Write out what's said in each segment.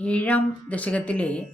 ഏഴാം ദശകത്തിലെ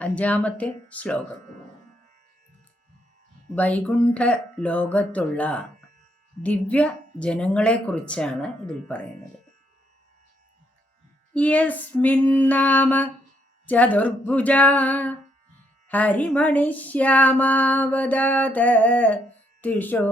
അഞ്ചാമത്തെ ശ്ലോകം. വൈകുണ്ഠ ലോകത്തുള്ള ദിവ്യ ജനങ്ങളെക്കുറിച്ചാണ് ഇതിൽ പറയുന്നത്. യസ്മിന്നാമ ചതുർഭുജ ഹരിമണിശ്യാമാവതാത തിഷോ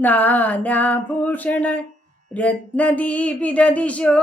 നാനാഭൂഷണ രത്നദീപിതദിശോ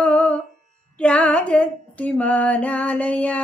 രാജത്തിമാനാലയാ.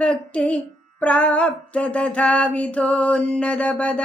ഭക്തി പ്രാപ്ത തഥാവിധോന്നതപദ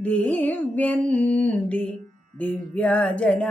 ദിവ്യന്തി ദിവ്യാജന.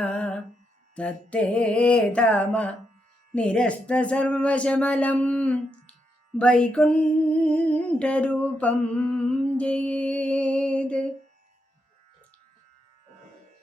തത്തേ ധാമ നിരസ്ത സർവശമലം. വൈകുണ്ഠരൂപം ജയേത്.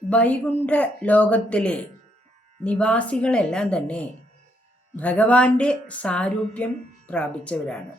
വൈകുണ്ഠ ലോകത്തിലെ നിവാസികളെല്ലാം തന്നെ ഭഗവാന്റെ സാരൂപ്യം പ്രാപിച്ചവരാണ്.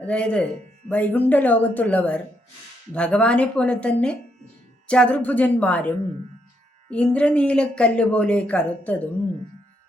അതായത് വൈകുണ്ഠ ലോകത്തുള്ളവർ ഭഗവാനെ പോലെ തന്നെ ചതുർഭുജന്മാരും ഇന്ദ്രനീലക്കല്ല് പോലെ കറുത്തതും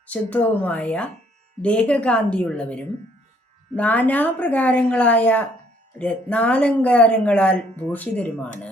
ശുദ്ധവുമായ ദേഹകാന്തിയുള്ളവരും നാനാപ്രകാരങ്ങളായ രത്നാലങ്കാരങ്ങളാൽ ഭൂഷിതരുമാണ്.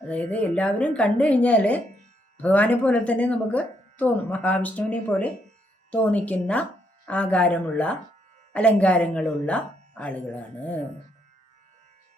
അതായത് എല്ലാവരും കണ്ടു കഴിഞ്ഞാൽ ഭഗവാനെ പോലെ തന്നെ നമുക്ക് തോന്നും. മഹാവിഷ്ണുവിനെ പോലെ തോന്നിക്കുന്ന ആകാരമുള്ള അലങ്കാരങ്ങളുള്ള ആളുകളാണ്.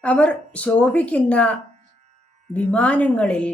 അവർ ശോഭിക്കുന്ന വിമാനങ്ങളിൽ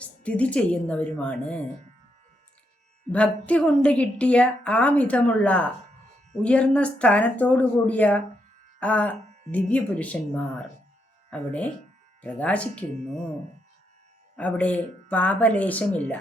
സ്ഥിതി ചെയ്യുന്നവരുമാണ്. ഭക്തി കൊണ്ട് കിട്ടിയ ആ വിധമുള്ള ഉയർന്ന സ്ഥാനത്തോടു കൂടിയ ആ ദിവ്യപുരുഷന്മാർ അവിടെ പ്രകാശിക്കുന്നു. അവിടെ പാപലേശമില്ല.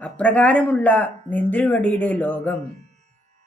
അപ്രകാരമുള്ള നിന്ദ്രുവടിയുടെ ലോകം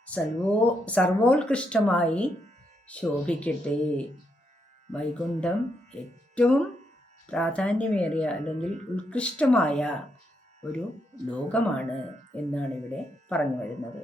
സർവോ സർവോത്കൃഷ്ടമായി ശോഭിക്കട്ടെ. വൈകുണ്ഠം ഏറ്റവും പ്രാധാന്യമേറിയ അല്ലെങ്കിൽ ഉത്കൃഷ്ടമായ ഒരു ലോകമാണ് എന്നാണ് ഇവിടെ പറഞ്ഞു വരുന്നത്.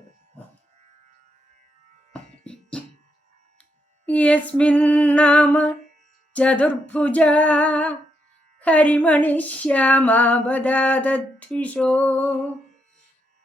യസ്മിൻ നാമ ചതുർഭുജ ഹരിമണിശ്യാമാവതാതദ്വിഷോ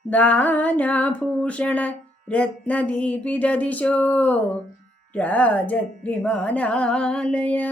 നാനാഭൂഷണ രത്നദീപിതദിശോ രാജദ്വിമാനാലയ.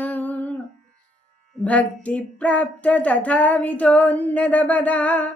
ഭക്തിപ്രാപ്ത തഥാവിധോന്നതപദാ.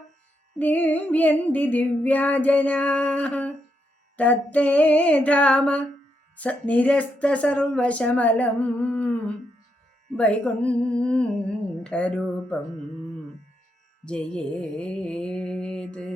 ദിവ്യന്തി ദിവ്യാജനാ. തത്തേ ധാമ നിരസ്ത സർവശമലം. വൈകുണ്ഠരൂപം ജയേത്.